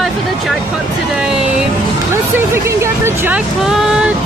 try for the jackpot today. Let's see if we can get the jackpot.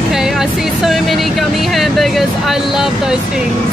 Okay, I see so many gummy hamburgers. I love those things.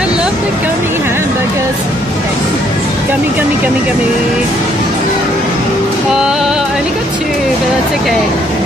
I love the gummy hamburgers. Gummy, gummy, gummy, gummy. Oh, I only got two, but that's okay.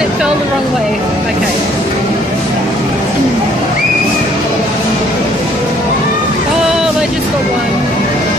And it fell the wrong way. Okay. Oh, I just got one.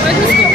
I just got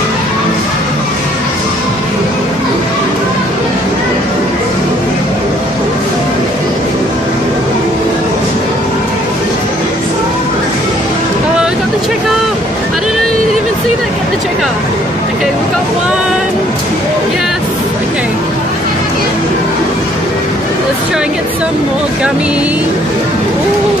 gummy. Ooh.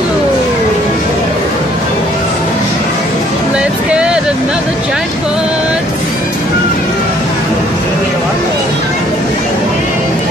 Let's get another jackpot.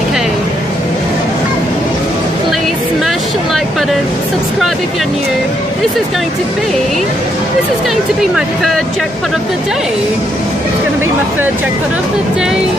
Okay. Please smash the like button, subscribe if you're new. This is going to be, this is going to be my third jackpot of the day. It's going to be my third jackpot of the day.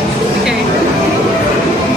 Okay.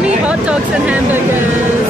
Many hot dogs and hamburgers.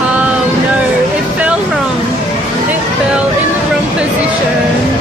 Oh no, it fell wrong. It fell in the wrong position.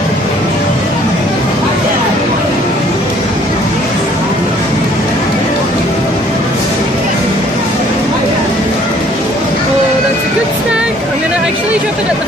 Oh, that's a good snack. I'm gonna actually drop it at the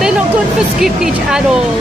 they're not good for skippage at all.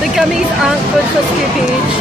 The gummies aren't good for skippage.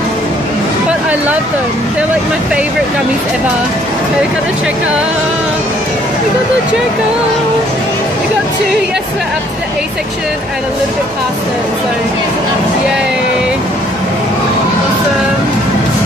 But I love them. They're like my favorite gummies ever. Okay, we got a checker. We got the checker. We got two. Yes, we're up to the A section and a little bit past it. So, yay. Awesome.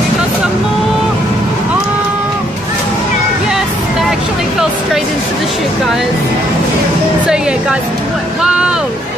We got some more. Oh, yes, they actually fell straight into the chute, guys. So yeah, guys, wow.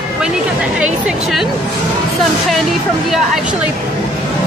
Some candy from here actually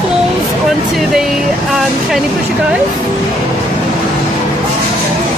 falls onto the um, candy pusher guys.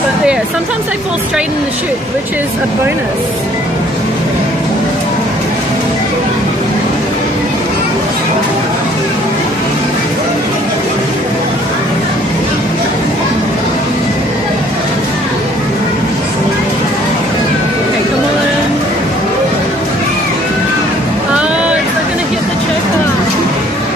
But yeah, sometimes they fall straight in the chute, which is a bonus.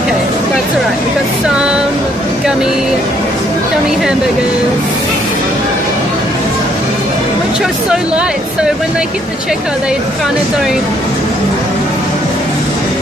Okay. That's alright. We got some gummy, gummy hamburgers, which are so light. So when they hit the checker, they kind of don't,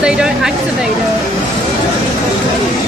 they don't activate it.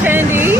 Candy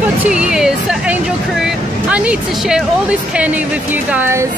for two years. So Angel Crew, I need to share all this candy with you guys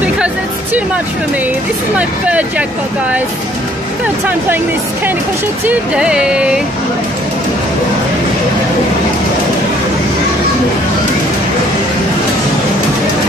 because it's too much for me. This is my third jackpot, guys. Third time playing this Candy Pusher today.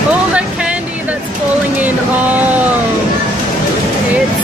All that candy that's falling in. Oh, it's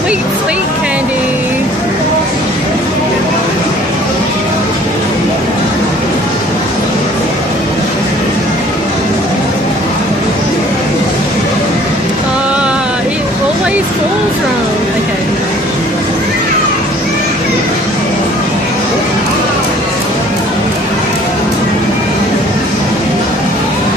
sweet, sweet candy.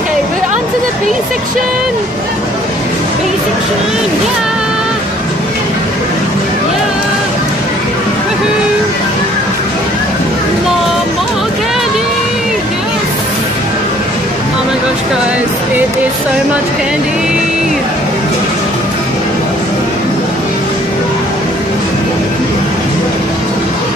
Okay, we're on to the B section. B section, yeah! Yeah! Woohoo! More, candy! Yes! Oh my gosh guys, it is so much candy!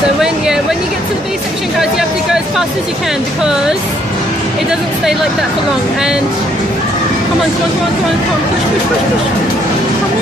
So when yeah, when you get to the B section guys, you have to go as fast as you can because it doesn't stay like that for long and Come on, come on, come on, come on, come on. Push, push, push, push. Come on.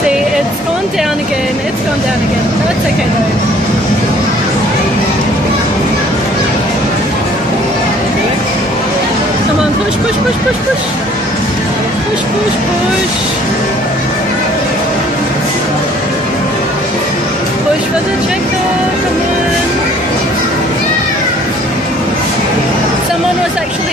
See, it's gone down again. It's gone down again. So that's okay though.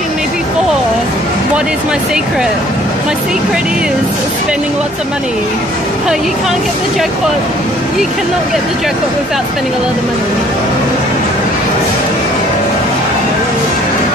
Asking me before, what is my secret? My secret is spending lots of money. You can't get the jackpot, you cannot get the jackpot without spending a lot of money.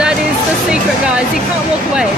That is the secret, guys. You can't walk away.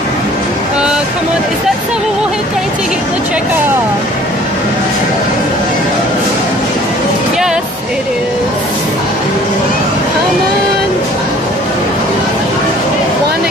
Uh, come on, is that Silver Warhead going to hit the checker? Yes, it is.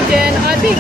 Again. I think.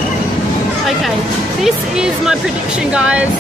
Okay. This is my prediction, guys.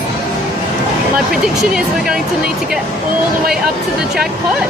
My prediction is we're going to need to get all the way up to the jackpot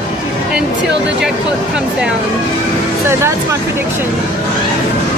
until the jackpot comes down. So that's my prediction.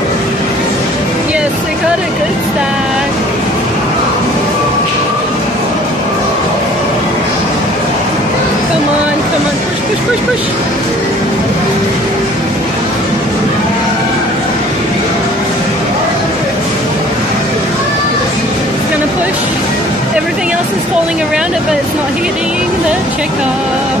around it, but it's not hitting the checker.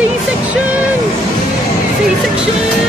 C-section! C-section!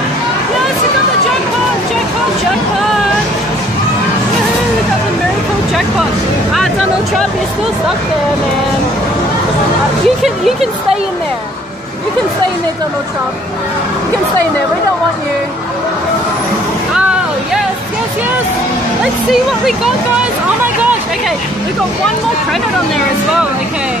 see what we got, guys. Oh my gosh. Okay, we got one more credit on there as well. Okay.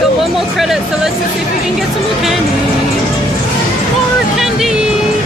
Got one more credit, so let's just see if we can get some more candy. More candy.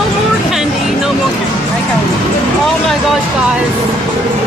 No more candy. No more candy. Okay. Oh my gosh, guys.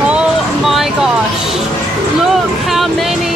Oh my gosh. Look how many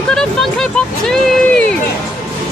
we've got a Funko Pop too!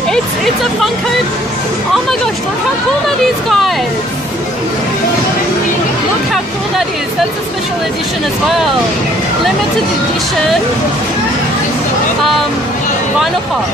It's it's a Funko. Oh my gosh! Look how cool that is, guys! Look how cool that is. That's a special edition as well. Limited edition. Um, vinyl pop.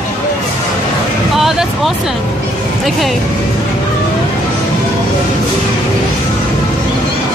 Oh, that's awesome. Okay.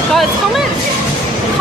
Guys,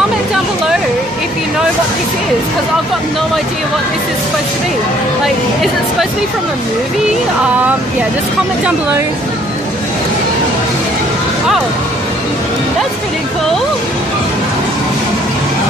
comment down below if you know what this is, because I've got no idea what this is supposed to be. Like, is it supposed to be from a movie? Um, yeah, just comment down below. Oh, that's pretty cool.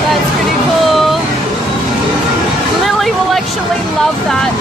That's pretty cool. Lily will actually love that.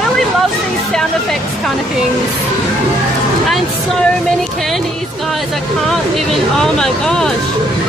Lily loves these sound effects kind of things and so many candies guys I can't even oh my gosh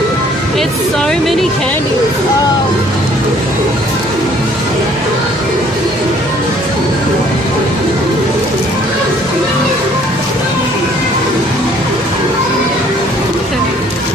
it's so many candies. Oh.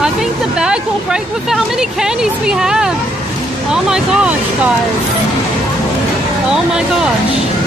I think the bag will break with how many candies we have. Oh my gosh, guys. Oh my gosh.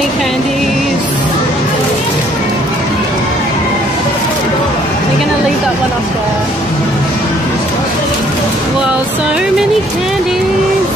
Many candies. We're gonna leave that one up there. Wow, so many candies.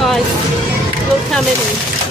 Guys, look how many.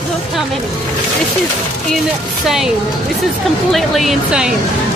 Look how many. This is insane. This is completely insane.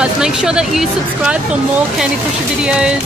Guys, make sure that you subscribe for more Candy Pusher videos,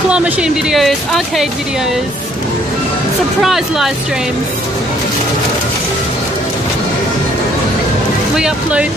claw machine videos, arcade videos, surprise live streams. We upload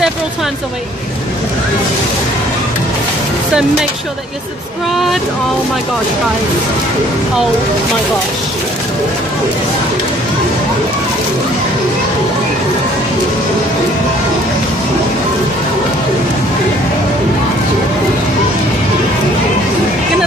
several times a week. So make sure that you're subscribed. Oh my gosh, guys. Oh my gosh.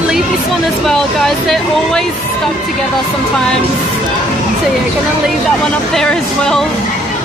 Leave this one as well, guys. They're always stuck together sometimes. So yeah, gonna leave that one up there as well.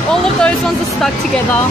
All of those ones are stuck together.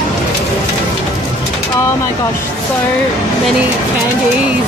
Oh my gosh, so many candies.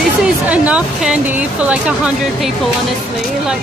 This is enough candy for like a hundred people, honestly. Like,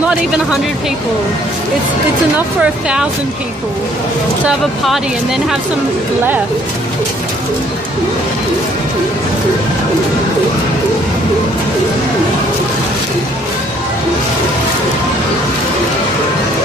not even a hundred people. It's it's enough for a thousand people to have a party and then have some left.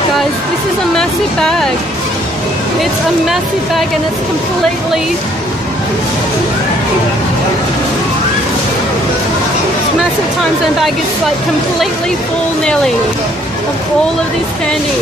Guys, this is a massive bag. It's a massive bag and it's completely this massive Times and bag is like completely full nearly of all of this candy.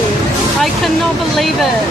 I cannot believe it.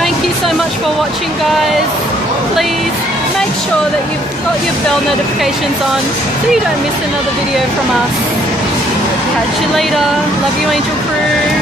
Thank you so much for watching guys. Please make sure that you've got your bell notifications on so you don't miss another video from us. Catch you later. Love you Angel Crew.